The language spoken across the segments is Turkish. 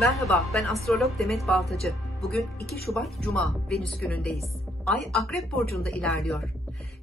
Merhaba, ben astrolog Demet Baltacı. Bugün 2 Şubat Cuma, Venüs günündeyiz. Ay Akrep Burcu'nda ilerliyor.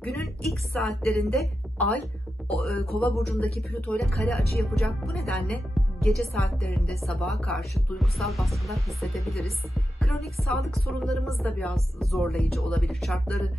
Günün ilk saatlerinde Ay e, Kova Burcu'ndaki Plüto ile kare açı yapacak. Bu nedenle gece saatlerinde sabaha karşı duygusal baskılar hissedebiliriz. Kronik sağlık sorunlarımız da biraz zorlayıcı olabilir. Şartları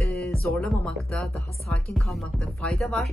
e, zorlamamakta, daha sakin kalmakta fayda var.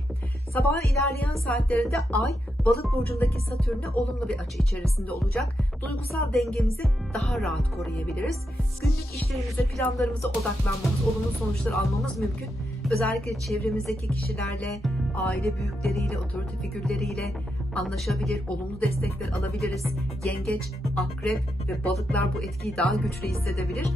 Sabahın ilerleyen saatlerinde Ay Balık burcundaki Satürn'e olumlu bir açı içerisinde olacak. Duygusal dengemizi daha rahat koruyabiliriz. Günlük işlerimize, planlarımıza odaklanmamız, olumlu sonuçlar almamız mümkün. Özellikle çevremizdeki kişilerle, aile büyükleriyle, otorite figürleriyle anlaşabilir, olumlu destekler alabiliriz. Yengeç, akrep ve balıklar bu etkiyi daha güçlü hissedebilir.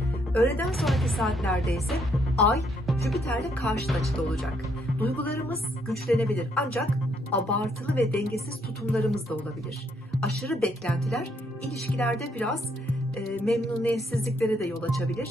Öğleden sonraki saatlerde ise Ay Jüpiter'le karşıt açıda olacak. Duygularımız güçlenebilir ancak abartılı ve dengesiz tutumlarımız da olabilir. Aşırı beklentiler ilişkilerde biraz e, memnuniyetsizliklere de yol açabilir.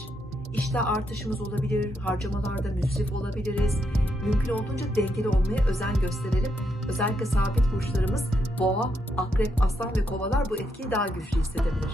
İşte artışımız olabilir, harcamalarda müsrif olabiliriz. Mümkün olduğunca dengeli olmaya özen gösterelim. Özellikle sabit burçlarımız boğa, akrep, aslan ve kovalar bu etkiyi daha güçlü hissedebilir.